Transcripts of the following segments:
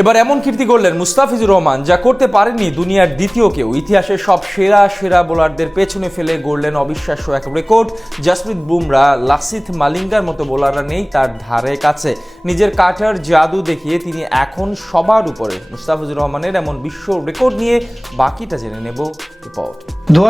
এবার এমন কীর্তি করলেন মুস্তাফিজুর রহমান, যা করতে পারেননি দুনিয়ার দ্বিতীয় কেউ। ইতিহাসের সব সেরা সেরা বোলারদের পেছনে ফেলে গড়লেন অবিশ্বাস্য এক রেকর্ড। জাসপ্রীত বুমরা, লাসিথ মালিঙ্গার মতো বোলাররা নেই তার ধারে কাছে। নিজের কাটার জাদু দেখিয়ে তিনি এখন সবার উপরে মুস্তাফিজুর রহমানের এমন বিশ্ব রেকর্ড নিয়ে বাকিটা জেনে নেব রিপোর্ট দু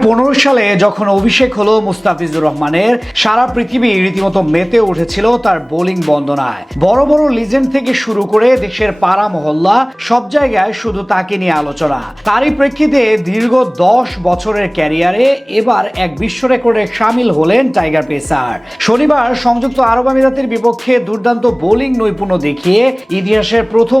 সালে যখন অভিষেক হলো মুস্তাফিজুর রহমানের, সারা পৃথিবী রীতিমতো মেতে উঠেছিল তার বোলিং বন্দনায়। বড় বড় লিজেন্ড থেকে শুরু করে দেশের পাড়া মহল্লা সব জায়গায় শুধু তাকে নিয়ে আলোচনা। তারই প্রেক্ষিতে দীর্ঘ দশ বছরের ক্যারিয়ারে এবার এক বিশ্ব রেকর্ডে সামিল হলেন টাইগার পেসার। শনিবার সংযুক্ত আরব আমিরাতের বিপক্ষে দুর্দান্ত বোলিং নৈপুণ্য দেখিয়ে ইতিহাসের প্রথম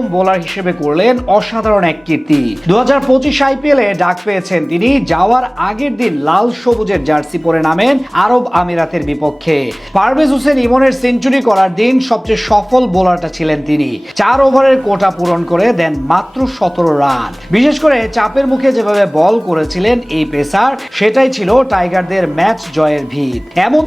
বোলার হিসেবে করলেন অসাধারণ এক কীর্তি। দু হাজার পঁচিশ আইপিএলে ডাক পেয়েছেন তিনি, যাওয়ার আগের দিন লাল সবুজের জার্সি পরে নামেন আরব আমিরাতের বিপক্ষে। পারভেজ হোসেন ইমনের সেঞ্চুরি করার দিন সবচেয়ে সফল বোলারটা ছিলেন তিনি। চার ওভারের কোটা পূরণ করে দেন মাত্র সতেরো রান। বিশেষ করে চাপের মুখে যেভাবে বল করেছিলেন এই পেসার, সেটাই ছিল টাইগারদের ম্যাচ জয়ের ভিত। এমন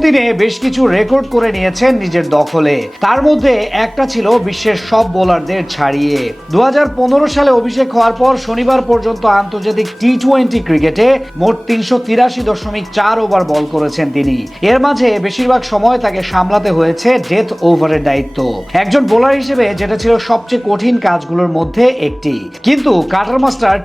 দিনে বেশ কিছু রেকর্ড করে নিয়েছেন নিজের দখলে। তার মধ্যে একটা ছিল বিশ্বের সব বোলারদের ছাড়িয়ে। দু হাজার পনেরো সালে অভিষেক হওয়ার পর শনিবার পর্যন্ত আন্তর্জাতিক টি টোয়েন্টি ক্রিকেটে মোট তিনশো তিরাশি দশমিক চার ওভার বল করেছেন তিনি। এর মাঝে বেশিরভাগ সময় তাকে সামলাতে হয়েছে ডেথ ওভারের দায়িত্ব। একজন বোলার হিসেবে যেটা ছিল সবচেয়ে কঠিন কাজগুলোর মধ্যে একটি। কিন্তু কাটার মাস্টার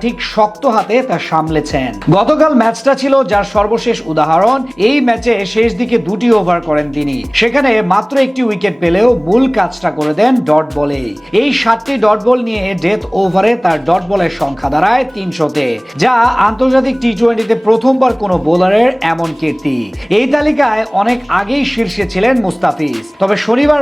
ঠিক শক্ত হাতে তা সামলেছেন। গতকাল ম্যাচটা ছিল যার সর্বশেষ উদাহরণ। এই ম্যাচে শেষ দিকে দুটি ওভার করেন তিনি। সেখানে মাত্র একটি উইকেট পেলেও মূল কাজটা করে দেন ডট বলে। এই সাতটি ডট বল নিয়ে ডেথ ওভারে তার ডট বলের সংখ্যা দাঁড়ায় তিনশোতে, যা আন্তর্জাতিক টি টোয়েন্টিতে প্রথমবার কোনো বোলারের এমন কীর্তি। এই তালিকায় অনেক আগেই শীর্ষে ছিলেন মুস্তাফিজ, তবে শনিবার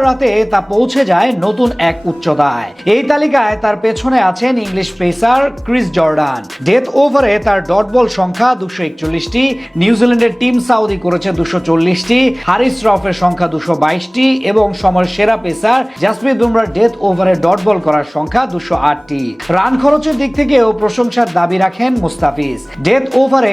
রাতে তা পৌঁছে যায় নতুন এক উচ্চতায়। এই তালিকায় তার পেছনে আছেন English pacer Chris Jordan. Death ওভারে তার ডট বল সংখ্যা দুশো একচল্লিশটি নিউজিল্যান্ডের টিম সাউদি করেছে দুশো চল্লিশটি, হারিস রফের সংখ্যা দুশো বাইশটি এবং সময়ের সেরা পেসার জাসপ্রীত বুমরার ডেথ ওভারে ডট বল করার সংখ্যা দুশো আটটি। রান খরচের দিক থেকেও প্রশংসার দাবি রাখেন মুস্তাফিজ। ডেথ ওভারে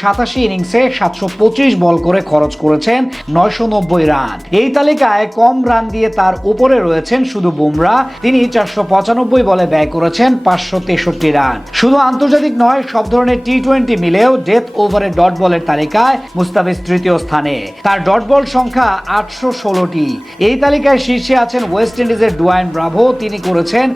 সাতাশি ইনিংসে সাতশো পঁচিশ বল করে খরচ করেছেন নয়শো নব্বই রান। এই তালিকায় কম রান দিয়ে তার উপরে রয়েছেন শুধু বুমরা। তিনি চারশো পঁচানব্বই বলে ব্যয় করেছেন পাঁচশো তেষট্টি রান। শুধু আন্তর্জাতিক নয়, সব ধরনের টি টোয়েন্টি মিলেও ডেথ ওভারে ডট বলের তালিকায় মুস্তাফিজ তৃতীয় স্থানে। তার ডট বল সংখ্যা আটশো ষোলোটি। এই তালিকায় শীর্ষে আছেন ওয়েস্ট ইন্ডিজের ডুয়াইন ব্রাভো, তিনি করেছেন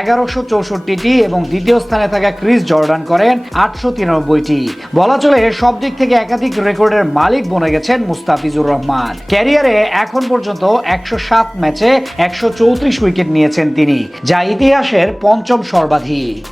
এগারোশো চৌষট্টিটি এবং দ্বিতীয় স্থানে থাকা ক্রিস জর্ডান করেন আটশো তিরানব্বইটি। বলা চলে সব দিক থেকে একাধিক রেকর্ডের মালিক বনে গেছেন মুস্তাফিজুর রহমান। ক্যারিয়ারে এখন পর্যন্ত একশো সাত ম্যাচে একশো চৌত্রিশ উইকেট নিয়েছেন তিনি, যা ইতিহাসের পঞ্চম সর্বাধিক।